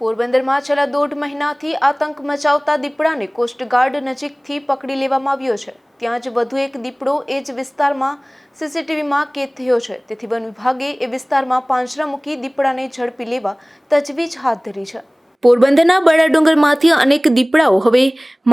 પોરબંદરમાં છેલ્લા દોઢ મહિનાથી આતંક મચાવતા દીપડાને કોસ્ટગાર્ડ નજીકથી પકડી લેવામાં આવ્યો છે. ત્યાં જ વધુ એક દીપડો એ જ વિસ્તારમાં સીસીટીવીમાં કેદ થયો છે. તેથી વન વિભાગે એ વિસ્તારમાં પાંજરા મૂકી દીપડાને ઝડપી લેવા તજવીજ હાથ ધરી છે. પોરબંદરના બળાડુંગરમાંથી અનેક દીપડાઓ હવે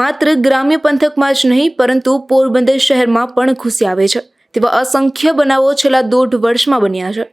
માત્ર ગ્રામ્ય પંથકમાં જ નહીં, પરંતુ પોરબંદર શહેરમાં પણ ઘૂસી આવે છે. તેવા અસંખ્ય બનાવો છેલ્લા દોઢ વર્ષમાં બન્યા છે.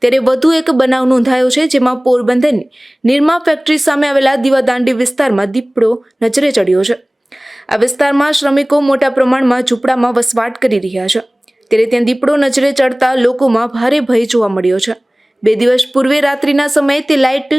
ત્યારે વધુ એક બનાવ નોંધાયો છે, જેમાં પોરબંદરની નિર્મા ફેક્ટરી સામે આવેલા દીવાદાંડી વિસ્તારમાં દીપડો નજરે ચડ્યો છે. આ વિસ્તારમાં શ્રમિકો મોટા પ્રમાણમાં ઝૂંપડામાં વસવાટ કરી રહ્યા છે. ત્યારે ત્યાં દીપડો નજરે ચડતા લોકોમાં ભારે ભય જોવા મળ્યો છે. બે દિવસ પૂર્વે રાત્રિના સમયે તે લાઇટ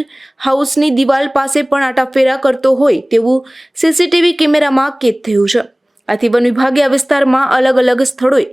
હાઉસની દિવાલ પાસે પણ આટાફેરા કરતો હોય તેવું સીસીટીવી કેમેરામાં કેદ થયું છે. આથી વન વિભાગે આ વિસ્તારમાં અલગ અલગ સ્થળોએ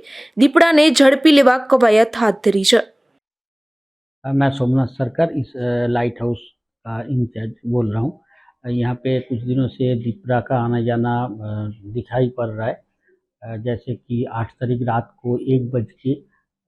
દીપડાને ઝડપી લેવા કવાયત હાથ ધરી છે. मैं सोमनाथ सरकार इस लाइट हाउस का इंचार्ज बोल रहा हूँ। यहाँ पे कुछ दिनों से दीपरा का आना जाना दिखाई पड़ रहा है। जैसे कि आठ तारीख रात को एक बज के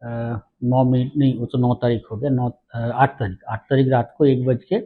नौ मिनट नहीं, वो तो नौ तारीख हो गया, नौ आठ तारीख आठ तारीख रात को एक बज के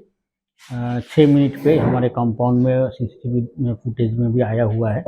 छः मिनट पे हमारे कंपाउंड में सीसीटीवी फुटेज में भी आया हुआ है।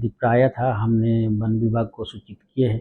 दीपरा आया था, हमने वन विभाग को सूचित किए हैं,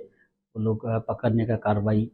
वो लोग पकड़ने का कार्रवाई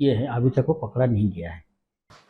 किए हैं अभी तक वो पकड़ा नहीं गया है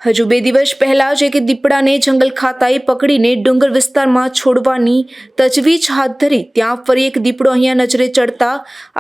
હજુ બે દિવસ પહેલા જ એક દીપડાને જંગલ ખાતાએ પકડીને ડુંગર વિસ્તારમાં છોડવાની તજવીજ હાથ ધરી ત્યાં ફરી એક દીપડો અહીંયા નજરે ચડતા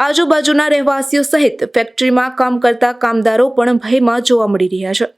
આજુબાજુના રહેવાસીઓ સહિત ફેક્ટરીમાં કામ કરતા કામદારો પણ ભયમાં જોવા મળી રહ્યા છે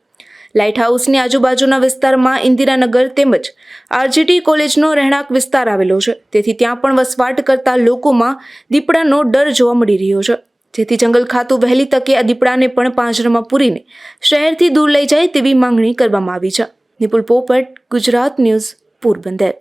લાઇટ હાઉસની આજુબાજુના વિસ્તારમાં ઇન્દિરાનગર તેમજ આરજીટી કોલેજનો રહેણાંક વિસ્તાર આવેલો છે તેથી ત્યાં પણ વસવાટ કરતા લોકોમાં દીપડાનો ડર જોવા મળી રહ્યો છે જેથી જંગલ ખાતું વહેલી તકે આ દીપડાને પણ પાંજરામાં પૂરીને શહેરથી દૂર લઈ જાય તેવી માંગણી કરવામાં આવી છે. નિપુલ પોપટ, ગુજરાત ન્યૂઝ, પોરબંદર.